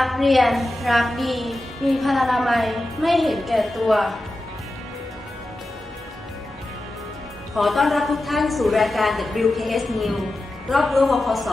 ักเรียน รักดี มีพลานามัย ไม่เห็นแก่ตัว ขอต้อนรับทุกท่านสู่รายการ WKS News รอบรั้วพศ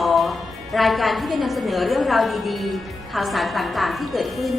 รายการที่จะนำเสนอเรื่องราวดีๆ ข่าวสารต่างๆ ที่เกิดขึ้น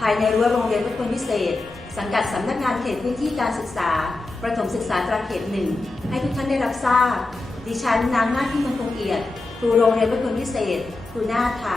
ภายในรั้วโรงเรียนวัดพลพิเศษ สังกัดสำนักงานเขตพื้นที่การศึกษา ประถมศึกษาตราเขตหนึ่ง ให้ทุกท่านได้รับทราบ ดิฉันนางนาที่มันคงเอียด ครูโรงเรียนวัดพลพิเศษ ครูนาค่ะ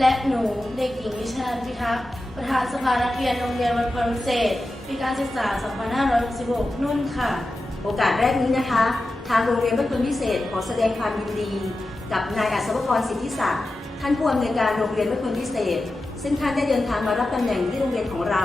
และหนูเด็กหญิงวิชาพิทักษ์ประธานสภานักเรียนโรงเรียนวัดพลพิเศษปีการศึกษา 2566 นุ่นค่ะ โอกาสแรกนี้นะคะ ทางโรงเรียนวัดพลพิเศษขอแสดงความยินดี กับนายอัศวกรสิทธิศักดิ์ท่านผู้อำนวยการโรงเรียนวัดพลพิเศษ ซึ่งท่านได้เดินทางมารับตำแหน่งที่โรงเรียนของเรา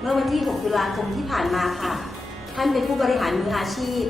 เมื่อวันที่ 6 ตุลาคมที่ผ่านมาค่ะ ท่านเป็นผู้บริหารมืออาชีพ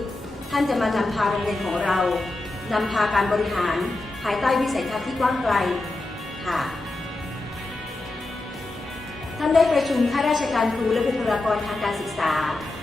ท่านจะมานำพาโรงเรียนของเรานำพาการบริหาร ภายใต้วิสัยทัศน์ที่กว้างไกลค่ะ ท่านได้ประชุมข้าราชการครูและบุคลากรทางการศึกษา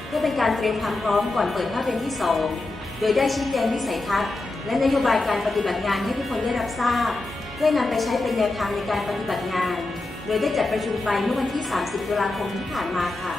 เพื่อเป็นการเตรียมความพร้อมก่อนเปิดภาคเรียนที่ 2 โดยได้ชี้แจงวิสัยทัศน์ และนโยบายการปฏิบัติงานให้ทุกคนได้รับทราบ เพื่อนำไปใช้เป็นแนวทางในการปฏิบัติงาน โดยได้จัดประชุมไปเมื่อวันที่ 30 ตุลาคมที่ผ่านมาค่ะ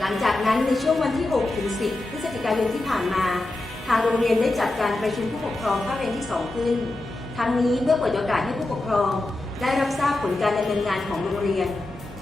หลังจากนั้นในช่วงวันที่ 6 ถึง 10 พฤศจิกายนที่ผ่านมาทางโรงเรียนได้จัดการประชุมผู้ปกครองภาคเรียนที่ 2 ขึ้น ทั้งนี้เพื่อเปิดโอกาสให้ผู้ปกครอง ได้รับทราบผลการดำเนินงานของโรงเรียน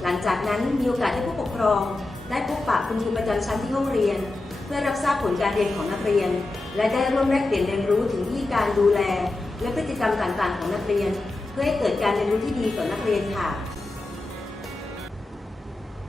หลังจากนั้นมีโอกาสให้ผู้ปกครอง ได้พบปะคุณครูประจำชั้นที่ห้องเรียน เพื่อรับทราบผลการเรียนของนักเรียน และได้ร่วมแลกเปลี่ยนเรียนรู้ถึงวิธีการดูแล และพฤติกรรมต่างๆ ของนักเรียน เพื่อให้เกิดการเรียนรู้ที่ดีต่อนักเรียนค่ะ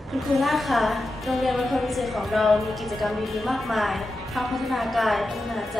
คุณครูนาคคะโรงเรียนวัดพลพิเศษของเรามีกิจกรรมดีๆมากมายทั้งพัฒนากายพัฒนาใจ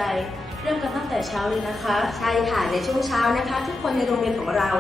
เริ่มกันตั้งแต่เช้าเลยนะคะ ใช่ค่ะในช่วงเช้านะคะ ทุกคนในโรงเรียนของเรา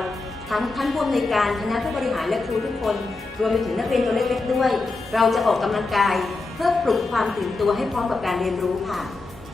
ทั้งท่านผู้อำนวยการคณะผู้บริหารและครูทุกคน รวมไปถึงนักเรียนตัวเล็กๆด้วย เราจะออกกำลังกาย เพื่อปลุกความตื่นตัวให้พร้อมกับการเรียนรู้ค่ะ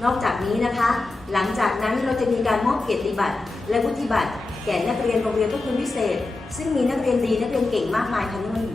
นอกจากนี้นะคะ หลังจากนั้นเราจะมีการมอบเกียรติบัตรและวุฒิบัตรแก่นักเรียนโรงเรียนทุกคนพิเศษ ซึ่งมีนักเรียนดีนักเรียนเก่งมากมายค่ะนุ่น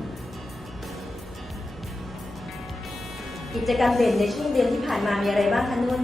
กิจกรรมเด่นในช่วงเดือนที่ผ่านมามีอะไรบ้างคะนุ่น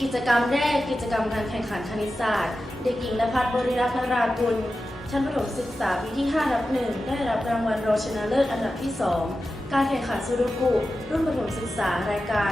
กิจกรรมแรกกิจกรรมการแข่งขันคณิตศาสตร์ เด็กหญิงนภัสบริรักษ์พัฒรากุล ชั้นประถมศึกษาปีที่ 5 รับหนึ่งได้รับรางวัลรองชนะเลิศอันดับที่ 2 การแข่งขันซูรุกุ รุ่นประถมศึกษารายการ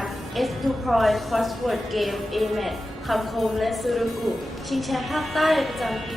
S d u p r o y Crossword Game a m a t คำคมและซูรุกุ ชิงแชมป์ภาคใต้ประจำปี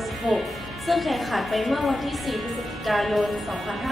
2566 ซึ่งแข่งขันไปเมื่อวันที่ 4 พฤศจิกายน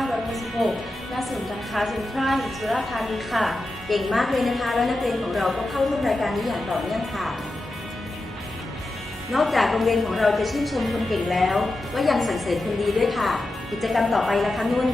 2566ณศูนย์การค้าเซ็นทรัลสุราษฎร์ธานีค่ะ เก่งมากเลยนะคะ แล้วนักเรียนของเราก็เข้าร่วมรายการนี้อย่างต่อเนื่องค่ะ นอกจากโรงเรียนของเราจะชื่นชมคนเก่งแล้ว ก็ยังสรรเสริญคนดีด้วยค่ะ กิจกรรมต่อไปนะคะนุ่น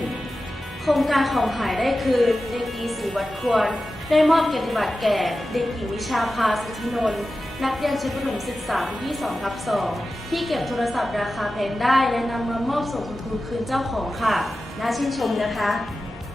โครงการของหายได้คือเด็กดีสีวัดควร ได้มอบเกียรติบัตรแก่เด็กหญิงวิชาภาสิทธินนท์นักเรียนชั้นประถมศึกษาปีที่2ทับ2ที่เก็บโทรศัพท์ราคาแพงได้ และนำมามอบส่งคุณครูคืนเจ้าของค่ะ น่าชื่นชมนะคะ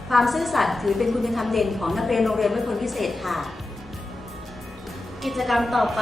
ความซื่อสัตย์ถือเป็นคุณธรรมเด่นของนักเรียนโรงเรียนไม่คนพิเศษค่ะ กิจกรรมต่อไป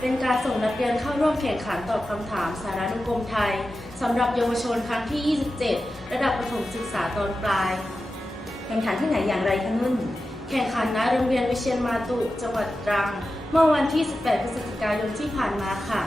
เป็นการส่งนักเรียนเข้าร่วมแข่งขันตอบคำถามสารานุกรมไทยสำหรับเยาวชนครั้งที่ 27 ระดับประถมศึกษาตอนปลาย แข่งขันที่ไหนอย่างไรคะนุ่น แข่งขันณโรงเรียนวิเชียนมาตุจังหวัดตรัง เมื่อวันที่ 18 พฤศจิกายนที่ผ่านมาค่ะ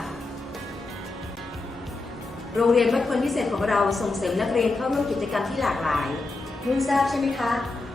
โรงเรียนวัดคนพิเศษของเราส่งเสริมนักเรียนเข้าร่วมกิจกรรมที่หลากหลายนุ่นทราบใช่ไหมคะ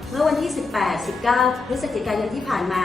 เมื่อวันที่ 18 19 พฤศจิกายนที่ผ่านมา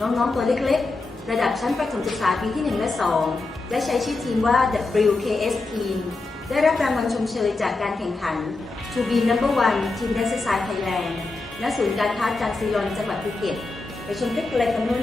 น้องๆตัวเล็กๆ ระดับชั้นประถมศึกษาปีที่ 1 และ 2 และใช้ชื่อทีมว่า WKS Team ได้รับรางวัลชมเชยจากการแข่งขัน To be number one Team Dance Side Thailand ณศูนย์การค้าจังซีรอนจังหวัดภูเก็ต ไปชมคลิปกันเลยค่ะนุ่น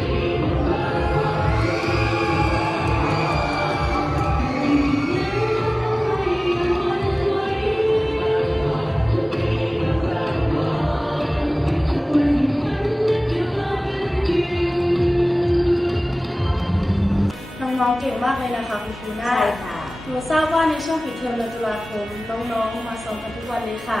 น้องๆเก่งมากเลยนะคะคุณครูนาใช่ฏค่ะ หนูทราบว่าในช่วงปิดเทอมเดือนตุลาคมน้องๆ มาซ้อมกันทุกวันเลยค่ะ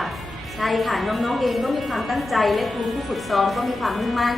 ใช่ค่ะ น้องๆเองก็มีความตั้งใจและครูผู้ฝึกซ้อมก็มีความมุ่งมั่น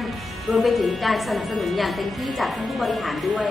รวมไปถึงการสนับสนุนอย่างเต็มที่จากท่านผู้บริหารด้วย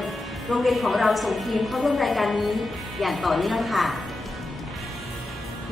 โรงเรียนของเราส่งทีมเข้าร่วมรายการนี้อย่างต่อเนื่องค่ะ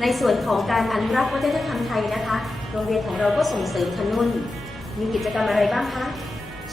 ในส่วนของการอนุรักษ์วัฒนธรรมไทยนะคะ โรงเรียนของเราก็ส่งเสริมขนุ่น มีกิจกรรมอะไรบ้างคะ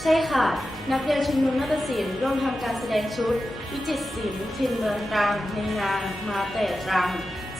ใช่ค่ะ นักเรียนชุมนุมนาฏศิลป์ร่วมทำการแสดงชุด วิจิตรศิลป์ทินเมืองตรังในงานมาแต่ตรัง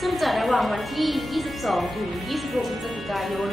ซึ่งจัดระหว่างวันที่ 22 ถึง 26พฤศจิกายน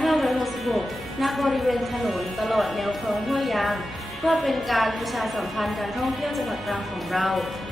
2566ณบริเวณถนนตลอดแนวคลองห้วยยางเพื่อเป็นการประชาสัมพันธ์การท่องเที่ยวจังหวัดตรังของเรา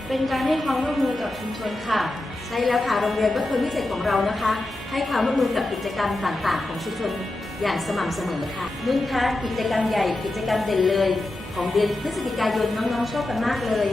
เป็นการให้ความร่วมมือกับชุมชนค่ะ ใช่แล้วค่ะโรงเรียนวัดพลวิเศษของเรานะคะ ให้ความร่วมมือกับกิจกรรมต่างๆ ของชุมชน อย่างสม่ำเสมอค่ะ นุ่นคะกิจกรรมใหญ่กิจกรรมเด่นเลย ของเดือนพฤศจิกายนน้องๆชอบกันมากเลย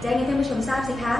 แจ้งให้ท่านผู้ชมทราบสิคะ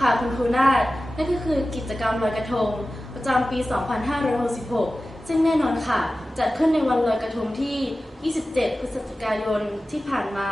ค่ะคุณครูนาฏนั่นก็คือกิจกรรมลอยกระทง ประจำปี 2566 ซึ่งแน่นอนค่ะจัดขึ้นในวันลอยกระทงที่ 27 พฤศจิกายนที่ผ่านมา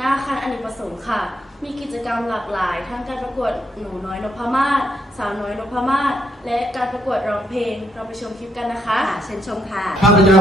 ณอาคารอเนกประสงค์ค่ะ มีกิจกรรมหลากหลาย ทั้งการประกวดหนูน้อยนพมาศสาวน้อยนพมาศและการประกวดร้องเพลง เราไปชมคลิปกันนะคะค่ะเชิญชมค่ะข้าพเจ้า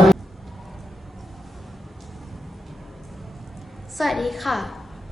สวัสดีค่ะ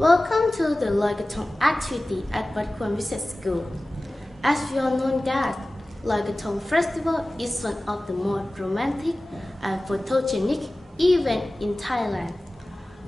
Welcome to the Loikatong activity at Wat Kwon Visit School. As we all know that Loikatong Festival is one of the most romantic and photogenic events in Thailand.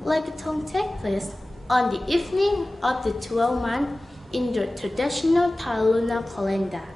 Loikatong takes place on the evening of the 12th month in the traditional Thai lunar calendar,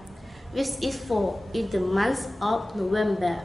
which is for in the month of November.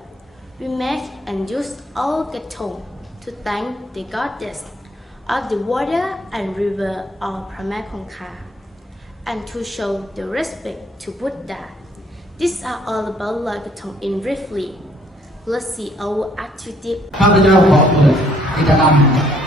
We make and use our gatong to thank the goddess of the water and river of Pramakongka and to show the respect to Buddha. These are all about Loi Gatong in briefly. Let's see our activity ข้าพเจ้าขอเปิดกิจกรรม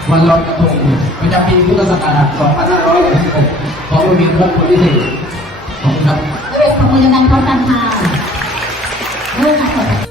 วันลอยกระทงประจำปีพุทธศักราช2566ของโรงเรียนวัดพลวิเศษขอบคุณครับก็เลยขอบคุณดังๆพร้อมกันค่ะเริ่มค่ะล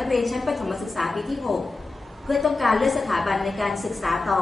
นักเรียนชั้นประถมศึกษาปีที่ 6 เพื่อต้องการเลือกสถาบันในการศึกษาต่อ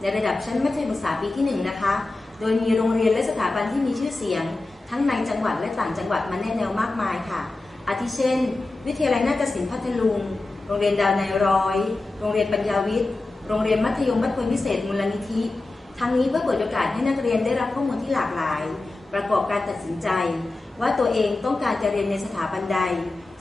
ในระดับชั้นมัธยมศึกษาปีที่ 1 นะคะ โดยมีโรงเรียนและสถาบันที่มีชื่อเสียง ทั้งในจังหวัดและต่างจังหวัดมาแนะแนวมากมายค่ะ อาทิเช่น วิทยาลัยนาฏศิลป์พัทลุง โรงเรียนดาวนายร้อย โรงเรียนปัญญาวิทย์ โรงเรียนมัธยมวัดพลพิเศษมูลนิธิ ทั้งนี้เพื่อเปิดโอกาสให้นักเรียนได้รับข้อมูลที่หลากหลาย ประกอบการตัดสินใจ ว่าตัวเองต้องการจะเรียนในสถาบันใด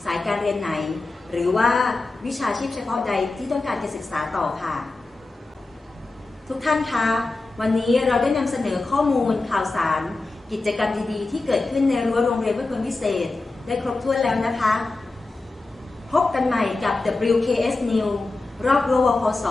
สายการเรียนไหน หรือว่าวิชาชีพเฉพาะใดที่ต้องการจะศึกษาต่อค่ะ ทุกท่านคะวันนี้เราได้นำเสนอข้อมูลข่าวสาร กิจกรรมดีๆ ที่เกิดขึ้นในรั้วโรงเรียนวัดพลพิเศษ ได้ครบถ้วนแล้วนะคะ พบกันใหม่กับ WKS News รอบรั้ววพศ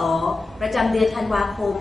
ประจำเดือนธันวาคม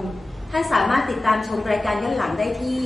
ท่านสามารถติดตามชมรายการย้อนหลังได้ที่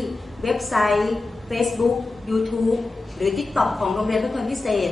เว็บไซต์ Facebook YouTube หรือ TikTok ของโรงเรียนวัดพลพิเศษ